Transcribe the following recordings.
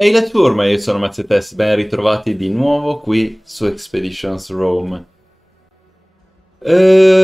Ehi la turma, io sono Mazzetes, ben ritrovati di nuovo qui su Expeditions Rome. Eh,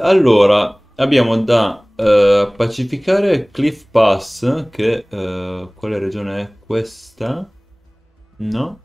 allora, abbiamo da eh, pacificare Cliff Pass, che... eh, quale regione è questa? No?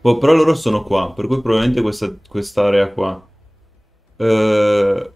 Boh, però loro sono qua, per cui probabilmente questa quest'area qua. Eh,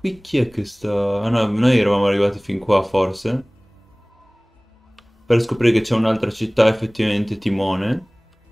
qui chi è che sta... Ah no, noi eravamo arrivati fin qua forse. Per scoprire che c'è un'altra città effettivamente Timone.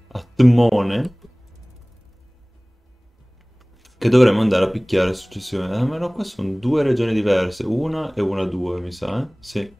A Timone. Che dovremmo andare a picchiare successivamente. Ah, ma no, qua sono due regioni diverse. Una e una due, mi sa, eh? Sì.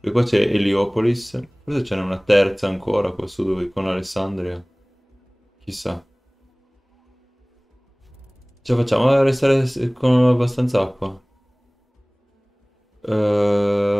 E qua c'è Heliopolis. Forse ce n'è una terza ancora qua su dove, con Alessandria. Chissà. Ce la facciamo a restare con abbastanza acqua. Uh...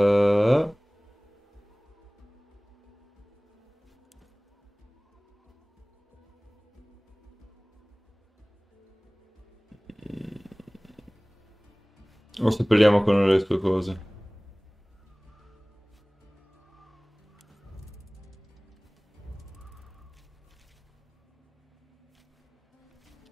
O seppelliamo con le tue cose.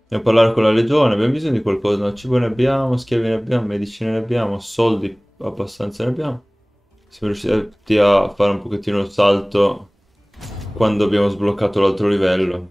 Andiamo a parlare con la legione, abbiamo bisogno di qualcosa, no, cibo ne abbiamo, schiavi ne abbiamo, medicine ne abbiamo, soldi abbastanza ne abbiamo. Siamo riusciti a fare un pochettino il salto quando abbiamo sbloccato l'altro livello.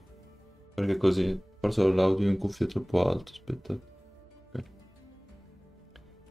Perché così, forse l'audio in cuffia è troppo alto, aspetta.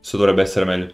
Questo dovrebbe essere meglio.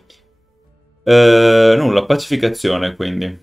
Eh, nulla, pacificazione quindi.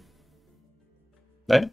Dai.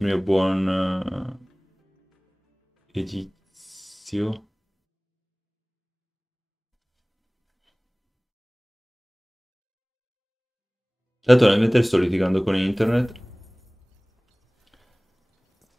Mio buon egizio. Tanto nel mentre sto litigando con internet.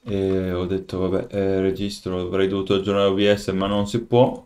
E ho detto, vabbè, eh, registro, avrei dovuto aggiornare OBS, ma non si può.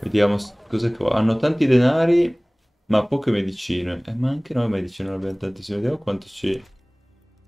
Vediamo cos'è qua. Hanno tanti denari, ma poche medicine. Eh, ma anche noi medicine non abbiamo tantissime. Vediamo quanto ci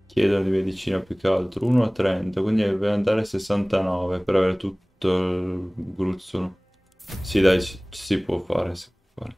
chiedono di medicina più che altro. 1 a 30, quindi deve andare a 69 per avere tutto il gruzzolo. Sì, dai, ci, ci si può fare, si può fare.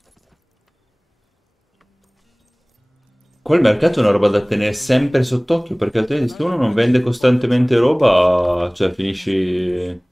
Qua mercato è una roba da tenere sempre sott'occhio, perché altrimenti se uno non vende costantemente roba, cioè finisci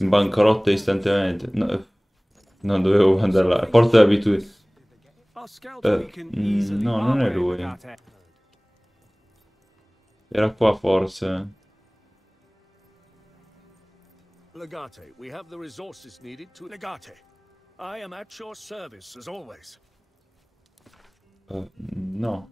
in bancarotta istantaneamente. No, non dovevo andare là. Porta l'abitudine. Eh, mm, no, non è lui. Era qua forse. Legate, we have the resources needed to Legate. I am at your service as always. Uh, no.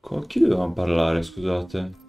Con chi dovevamo parlare, scusate?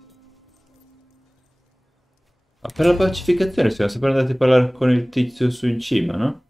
Ma per la pacificazione siamo sempre andati a parlare con il tizio su in cima, no?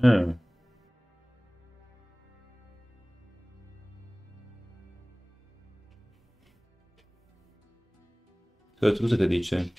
Eh. Cosa che dice?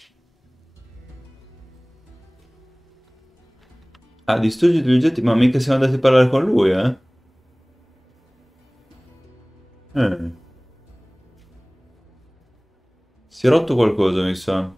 Ah, distruggi gli oggetti? Ma mica siamo andati a parlare con lui, eh? Eh. Si è rotto qualcosa, mi sa.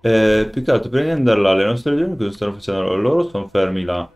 Eh, più che altro, prima di andare là, le nostre regioni cosa stanno facendo? Loro sono fermi là.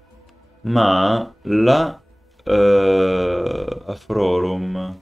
Ma là eh, a Frorum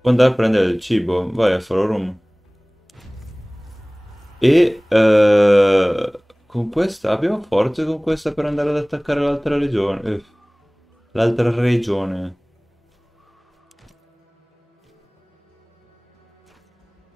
può andare a prendere del cibo. Vai a Frorum. E eh, con questa abbiamo forze con questa per andare ad attaccare l'altra regione. Eh, l'altra regione.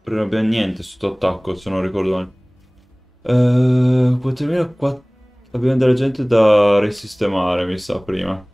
Non abbiamo niente sotto attacco, se non ricordo male. Uh, 4004... Abbiamo della gente da risistemare, mi sa, prima.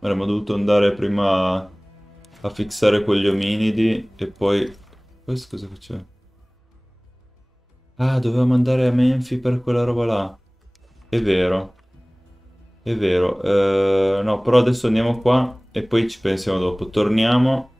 Avremmo dovuto andare prima a fissare quegli ominidi e poi... Questo cosa faceva? Ah, dovevamo andare a Menfi per quella roba là. È vero. È vero. Uh, no, però adesso andiamo qua e poi ci pensiamo dopo. Torniamo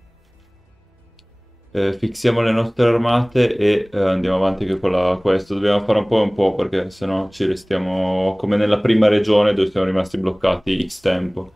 eh, fissiamo le nostre armate e eh, andiamo avanti che con la questo. Dobbiamo fare un po' e un po' perché sennò ci restiamo come nella prima regione dove siamo rimasti bloccati x tempo.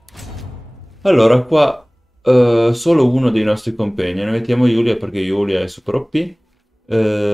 Allora, qua uh, solo uno dei nostri compagni. Ne mettiamo Giulia perché Giulia è super OP. Eh,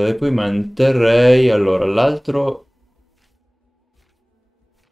e poi manterrei... Allora, l'altro...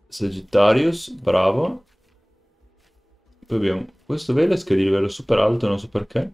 Sagittarius, bravo. Poi abbiamo questo Veles che è di livello super alto, non so perché.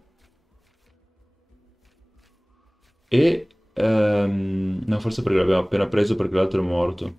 E... ehm, no, forse perché l'abbiamo appena preso perché l'altro è morto.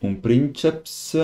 Un Princeps.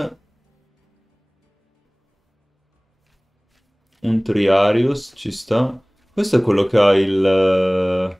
Un Triarius, ci sta. Questo è quello che ha il... eh,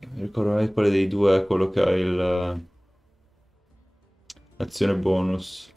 Non mi ricordo mai quale dei due è quello che ha il... eh, Azione bonus.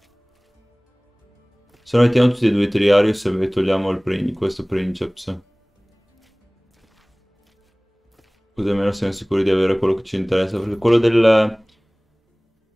Se no mettiamo tutti e due i Triarius e togliamo prin- questo Princeps. Così almeno siamo sicuri di avere quello che ci interessa. Perché quello del...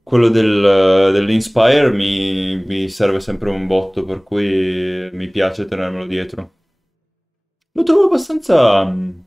Quello del, dell'Inspire mi, mi serve sempre un botto, per cui mi piace tenermelo dietro. Lo trovo abbastanza mm,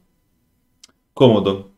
comodo.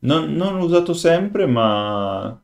Non, non usato sempre, ma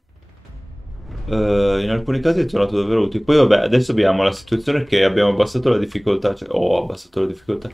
eh, in alcuni casi è tornato davvero utile. Poi vabbè, adesso abbiamo la situazione che abbiamo abbassato la difficoltà, cioè ho abbassato la difficoltà.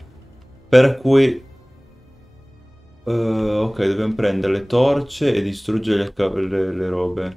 Per cui... eh, ok, dobbiamo prendere le torce e distruggere le, le- le robe.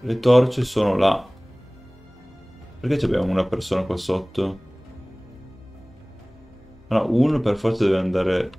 Le torce sono là. Perché abbiamo una persona qua sotto? No, uno per forza deve andare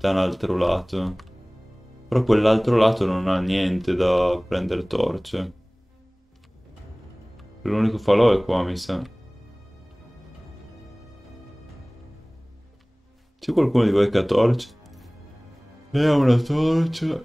da un altro lato. Però quell'altro lato non ha niente da prendere torce. L'unico falò è qua, mi sa. C'è qualcuno di voi che ha torce? Lei ha una torcia.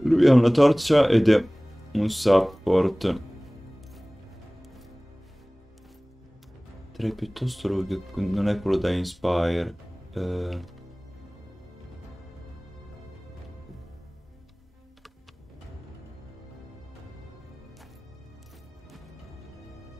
Lui ha una torcia ed è un support. Direi piuttosto lui che non è quello da Inspire. Eh,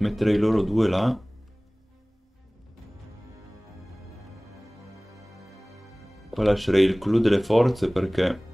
metterei loro due là. Qua lascerei il clou delle forze perché...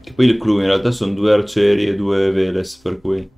Che poi il clou in realtà sono due arcieri e due veles, per cui...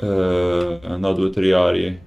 Eh, no, due triari.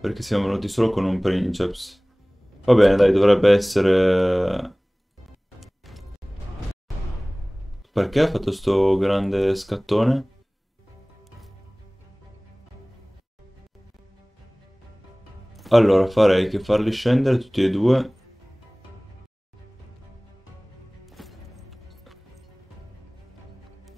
Perché siamo venuti solo con un princeps. Va bene, dai, dovrebbe essere... Perché ha fatto sto grande scattone? Allora, farei che farli scendere tutti e due.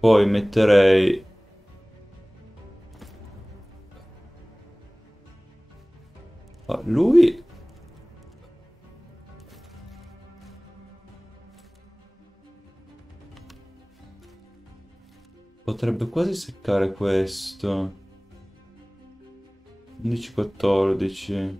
Poi metterei... Ah, lui... Potrebbe quasi seccare questo. 11-14.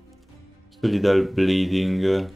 Questo gli dà il bleeding.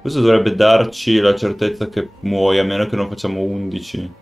Questo dovrebbe darci la certezza che muoia, a meno che non facciamo 11.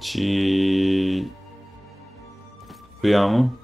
Ci... Proviamo.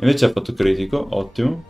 Invece ha fatto critico, ottimo.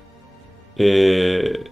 E...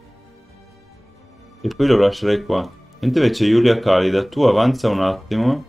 E poi lo lascerei qua. Mentre invece Giulia Calida, tu avanza un attimo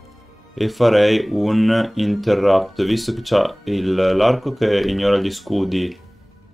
e farei un interrupt, visto che c'ha l'arco che ignora gli scudi,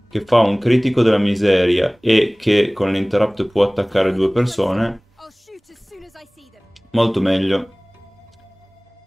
che fa un critico della miseria e che con l'interrupt può attaccare due persone, molto meglio.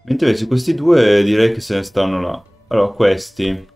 Mentre invece questi due direi che se ne stanno là. Allora, questi...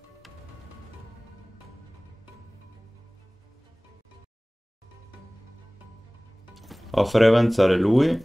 Oh, farei avanzare lui.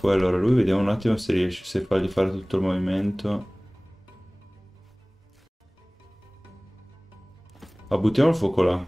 Poi allora lui vediamo un attimo se riesce, se fargli fare tutto il movimento. Ah, buttiamo il fuoco là.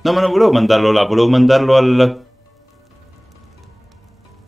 No, ma non volevo mandarlo là, volevo mandarlo al...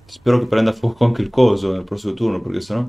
Spero che prenda fuoco anche il coso nel prossimo turno, perché sennò...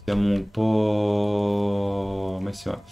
Stiamo un po'... messi male.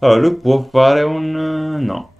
Allora, lui può fare un... no.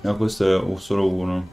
No, questo è solo uno.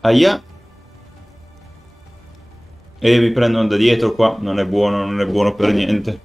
Aia. E mi prendono da dietro qua. Non è buono, non è buono per niente.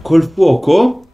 Col fuoco?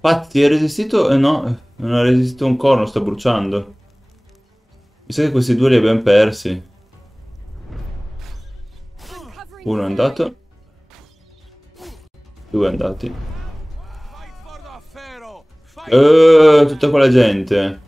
Pazzi, è resistito? Eh no, non ha resistito un corno, sta bruciando. Mi sa che questi due li abbiamo persi. Uno è andato. Due andati. Eh, tutta quella gente.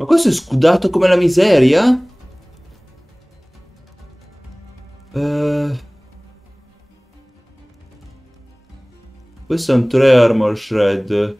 Ma questo è scudato come la miseria? Eh... Questo è un 3 armor shred.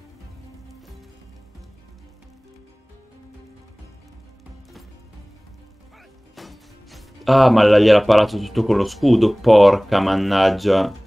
Ah, ma gliel'ha parato tutto con lo scudo. Porca mannaggia.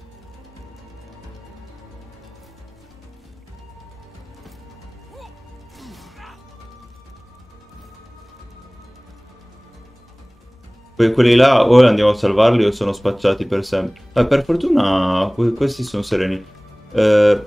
Que- quelli là ora andiamo a salvarli o sono spacciati per sempre. Ah, per fortuna que- questi sono sereni. Eh,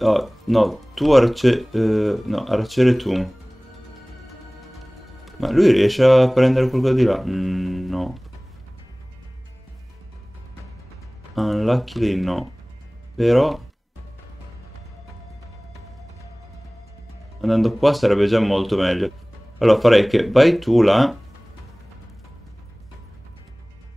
ah, no, tu arce... eh, no, arciere tu. Ma lui riesce a prendere qualcosa di là? Mm, no. Unluckily no. Però... Andando qua sarebbe già molto meglio. Allora farei che vai tu là.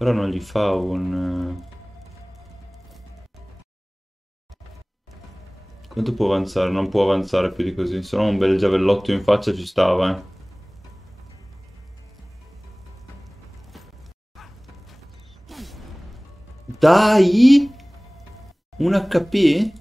Però non gli fa un... eh, Quanto può avanzare? Non può avanzare più di così. Se no un bel giavellotto in faccia ci stava, eh. Dai! Un HP?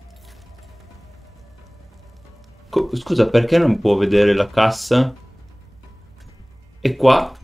Scusa, perché non può vedere la cassa? E qua?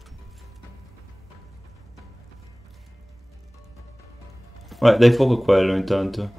Vabbè, dai fuoco quello intanto.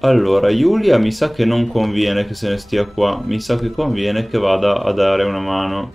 Allora, Giulia mi sa che non conviene che se ne stia qua. Mi sa che conviene che vada a dare una mano.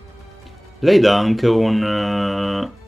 Lei dà anche un... eh,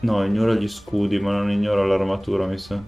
No, ignora gli scudi, ma non ignora l'armatura, mi sa.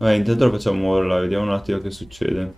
Vabbè, intanto lo facciamo muovere là, vediamo un attimo che succede.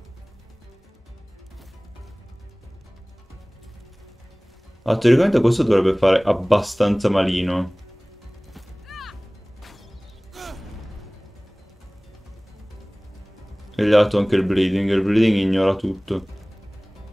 Ah, teoricamente questo dovrebbe fare abbastanza malino. E gli ha dato anche il bleeding, il bleeding ignora tutto.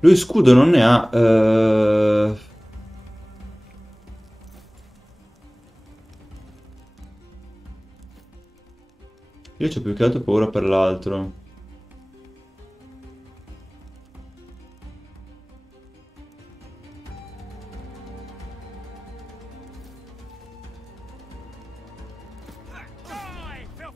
Lui scudo non ne ha... eh, Io c'ho più che altro paura per l'altro.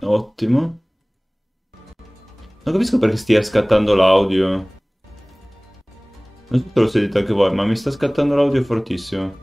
Ottimo. Non capisco perché stia scattando l'audio. Non so se lo sentite anche voi, ma mi sta scattando l'audio fortissimo.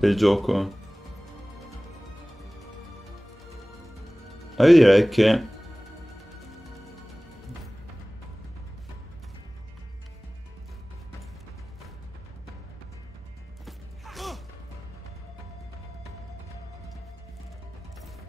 Del gioco. Ma io direi che...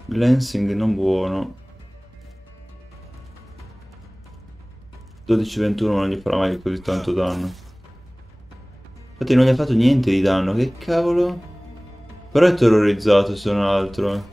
Glancing non buono. 12-21 non gli farà mai così tanto danno. Infatti non gli ha fatto niente di danno, che cavolo? Però è terrorizzato se non altro.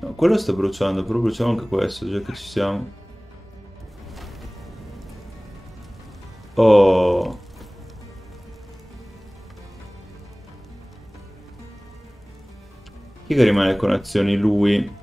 No, quello sta bruciando, però bruciamo anche questo, già che ci siamo. Oh. Chi che rimane con azioni? Lui.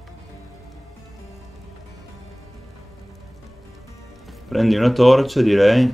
Prendi una torcia, direi.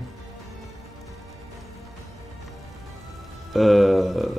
Eh,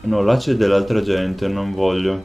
no, là c'è dell'altra gente, non voglio.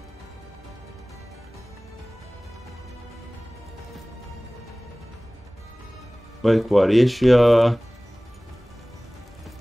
Vai qua, riesci a...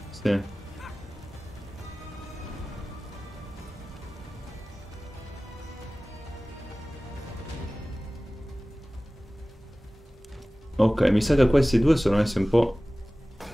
Sì. Ok, mi sa che questi due sono messi un po'...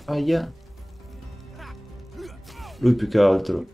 Aia. Lui più che altro.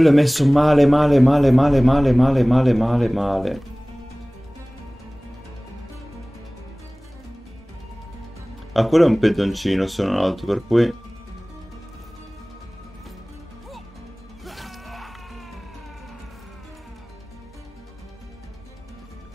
Quello è messo male, male, male, male, male, male, male, male, male. Ah, quello è un pedoncino, sono alto, per cui...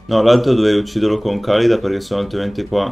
No, l'altro dovevo ucciderlo con Calida perché sono altrimenti qua.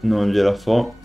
Non gliela fo.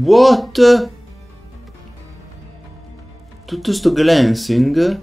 What? Tutto sto glancing?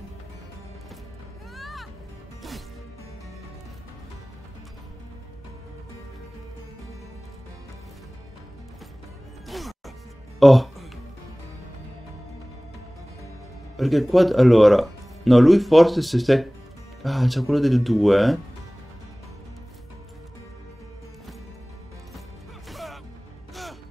Oh. Perché qua... Allora... No, lui forse se sei... Ah, c'è quello del 2, eh?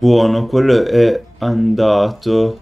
Buono, quello è andato.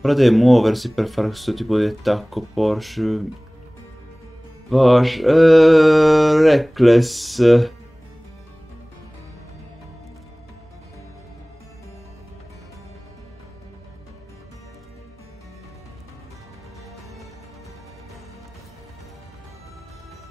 Però deve muoversi per fare questo tipo di attacco, Porsche. Porsche... eh, Reckless.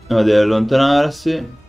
No, deve allontanarsi.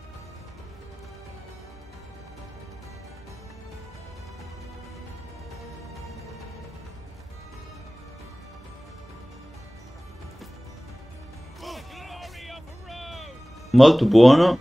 Molto buono.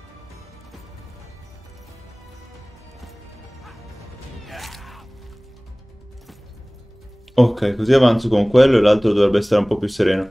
Ok, così avanzo con quello e l'altro dovrebbe stare un po' più sereno.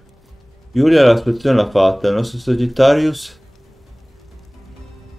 Giulia la situazione l'ha fatta, il nostro Sagittarius...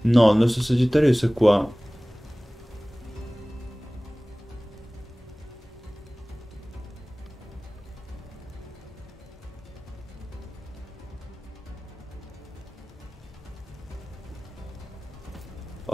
No, il nostro Sagittarius è qua.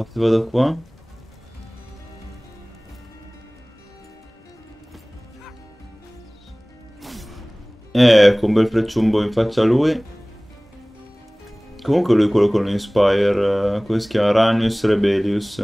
Infatti vado qua. Ecco, un bel frecciumbo in faccia a lui. Comunque lui è quello con l'Inspire. eh, come si chiama? Ranius Rebellius.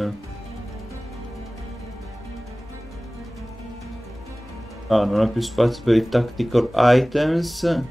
Ah, non ha più spazio per i tactical items.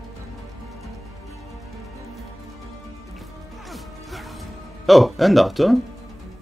Oh, è andato?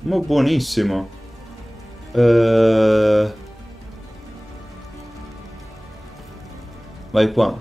Ma buonissimo. Eh... Vai qua.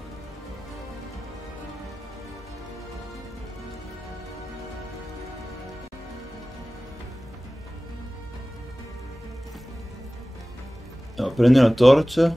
No, prendi una torcia.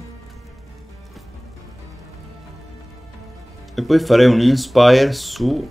E poi farei un inspire su...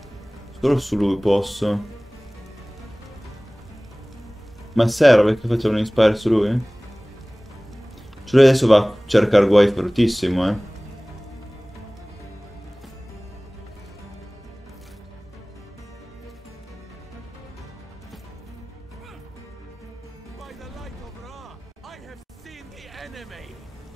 Solo su lui posso. Ma serve che faccia un inspire su lui? Cioè lui adesso va a cercare guai fortissimo, eh.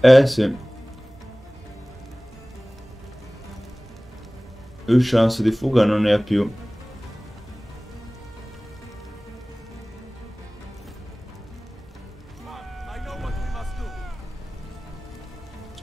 Eh sì. Lui chance di fuga non ne ha più.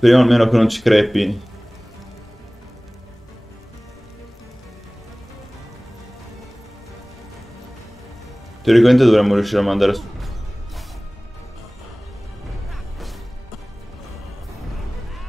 Speriamo almeno che non ci crepi. Teoricamente dovremmo riuscire a mandare su.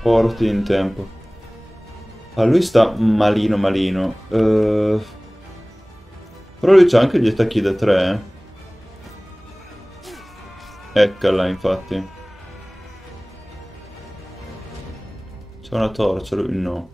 Porti in tempo. Ah, lui sta malino malino. Eh, Però lui c'ha anche gli attacchi da 3. Eh. Eccola, infatti. Una torcia, lui no.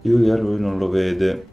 Yuya lui non lo vede.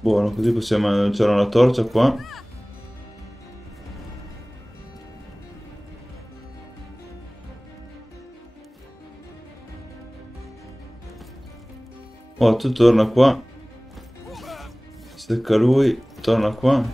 Buono, così possiamo lanciare una torcia qua. Oh, tu torna qua. Stecca lui, torna qua.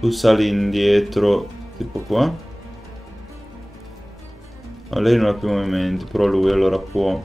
Tu sali indietro, tipo qua. Ma lei non ha più movimenti, però lui allora può.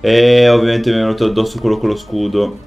E ovviamente mi è venuto addosso quello con lo scudo.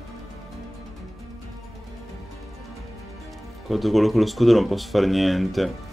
Contro quello con lo scudo non posso fare niente.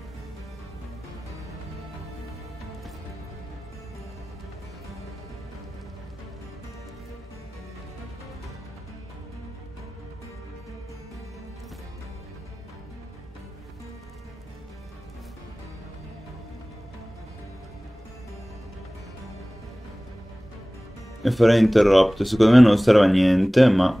E farei interrupt. Secondo me non serve a niente, ma...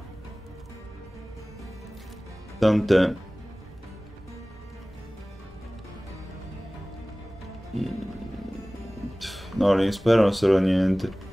Tant'è. Mm. No, l'inspire non serve a niente.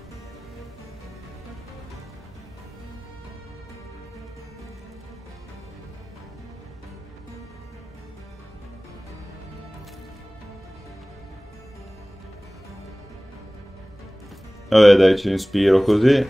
Vabbè dai, ci ispiro così.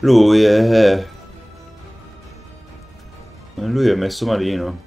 Lui è... Lui è messo malino.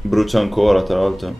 Brucia ancora, tra l'altro.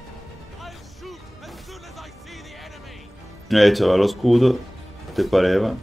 Eh, c'aveva lo scudo. Te pareva.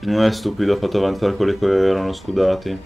Non è stupido, ha fatto avanzare quelli che erano scudati.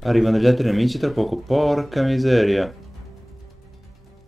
Arrivano gli altri nemici tra poco. Porca miseria.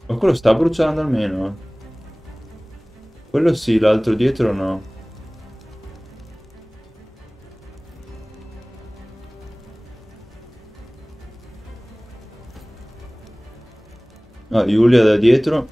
Ma quello sta bruciando almeno. Quello sì, l'altro dietro no. Ah, Giulia da dietro.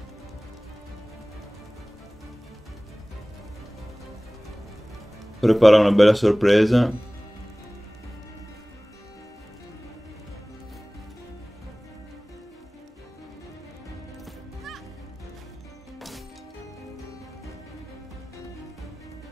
Prepara una bella sorpresa.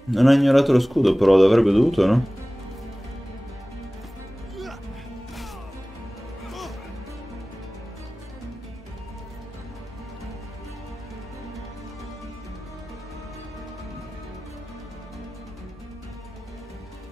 Non ha ignorato lo scudo, però avrebbe dovuto, no?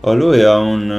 Oh, lui ha un...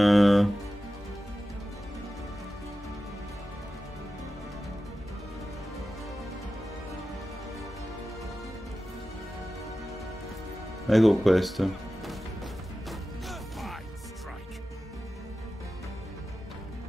eh, Ecco questo.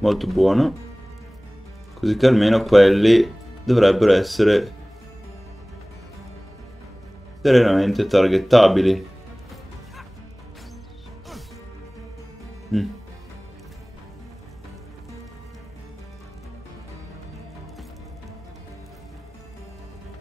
Molto buono. Così che almeno quelli dovrebbero essere serenamente targettabili. Mm.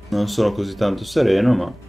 Non sono così tanto sereno, ma...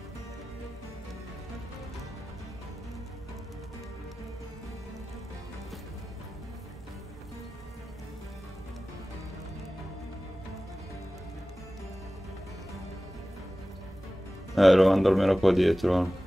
dietro.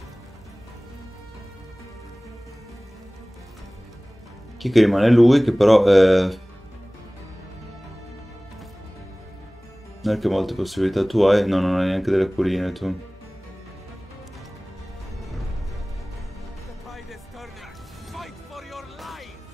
Chi che rimane lui, che però eh, Non è che molte possibilità tu hai, no, non hai neanche delle culine tu.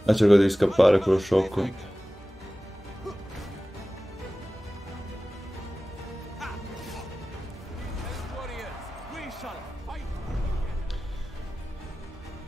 Ha cercato di scappare quello sciocco.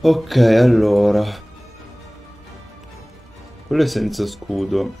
Ok, allora. Quello è senza scudo.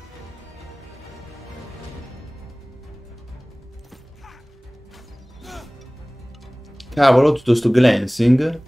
Cavolo, tutto sto glancing.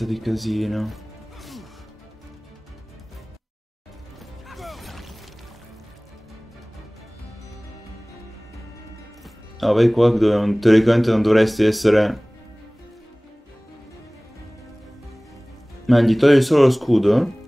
Che razza di casino. Ah, vai qua dove non- teoricamente non dovresti essere... Ma gli togli solo lo scudo?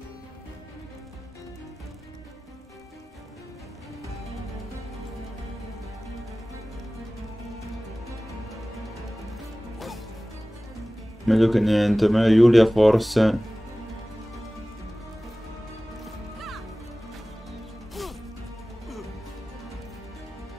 Che niente, meglio Giulia forse.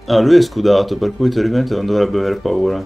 Ah, lui è scudato, per cui teoricamente non dovrebbe avere paura.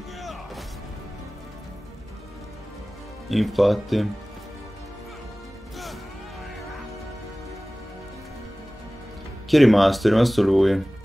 Infatti. Chi è rimasto? È rimasto lui.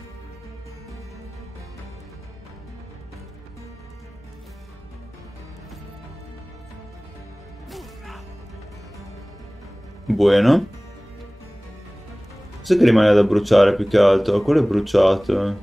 Cos'è che rimane da bruciare più che altro? Quello è bruciato.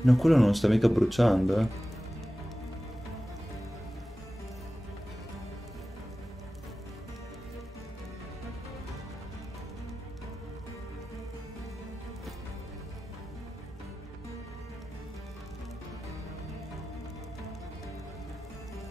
No, quello non sta mica bruciando, eh.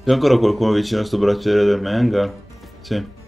C'è ancora qualcuno vicino a sto bracciere del manga? Sì.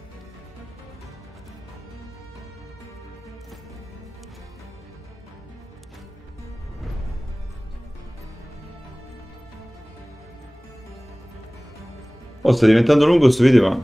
Oh, sta diventando lungo questo video, ma...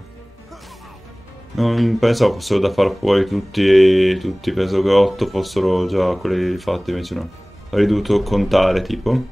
Non pensavo fossero da far fuori tutti, tutti, penso che 8 fossero già quelli fatti, invece no. Avrei dovuto contare, tipo.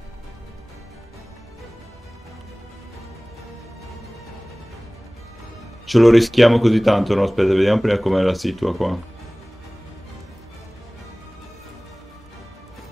Ce lo rischiamo così tanto, no? Aspetta, vediamo prima com'è la situa qua.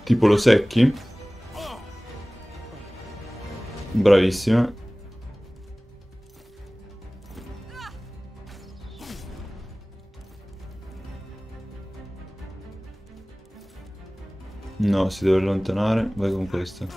Tipo lo secchi. Bravissima. No, si deve allontanare. Vai con questo.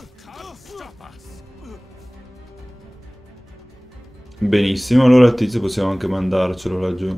Benissimo, allora il tizio possiamo anche mandarcelo laggiù.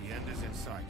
The end is in sight,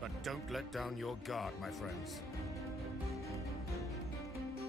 but don't let down your guard, my friends.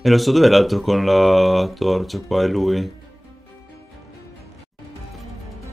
E lo so dov'è l'altro con la torcia qua, è lui.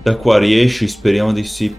Da qua riesci, speriamo di sì.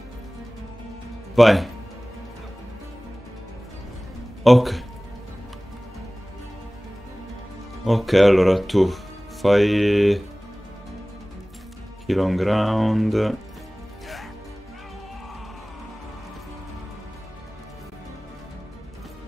Vai. Ok. Ok, allora tu fai... Kill on ground.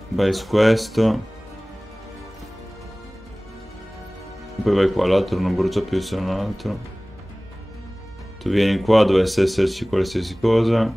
Vai su questo. Poi vai qua, l'altro non brucia più se non altro. Tu vieni qua, dovesse esserci qualsiasi cosa.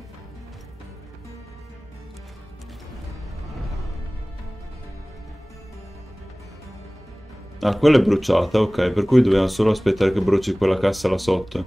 Ah, quella è bruciata, ok, per cui dobbiamo solo aspettare che bruci quella cassa là sotto.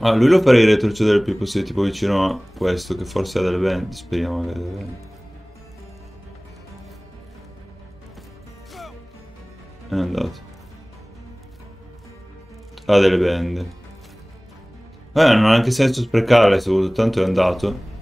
Ah, lui lo farei retrocedere il più possibile, tipo vicino a questo, che forse ha delle venti, speriamo che abbia delle venti. È andato. Ha delle bende. Eh, non ha anche senso sprecarle, se tanto è andato.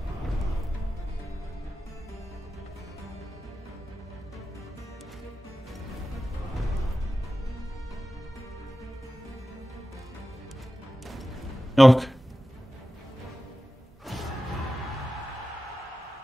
Ok.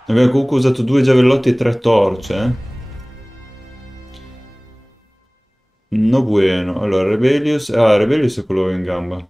Abbiamo comunque usato due giavellotti e tre torce, eh? No bueno. Allora, Rebellius... Ah, Rebellius è quello in gamba.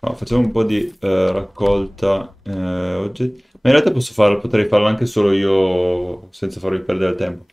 No, facciamo un po' di eh, raccolta eh, oggetti. Ma in realtà posso farlo, potrei farlo anche solo io senza farvi perdere tempo.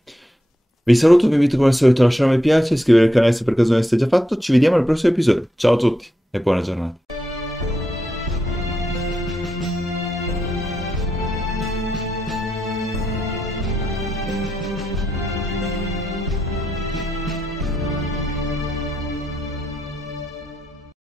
Vi saluto, vi invito come al solito a lasciare un mi piace, iscrivervi al canale se per caso non l'avete già fatto. Ci vediamo al prossimo episodio. Ciao a tutti e buona giornata.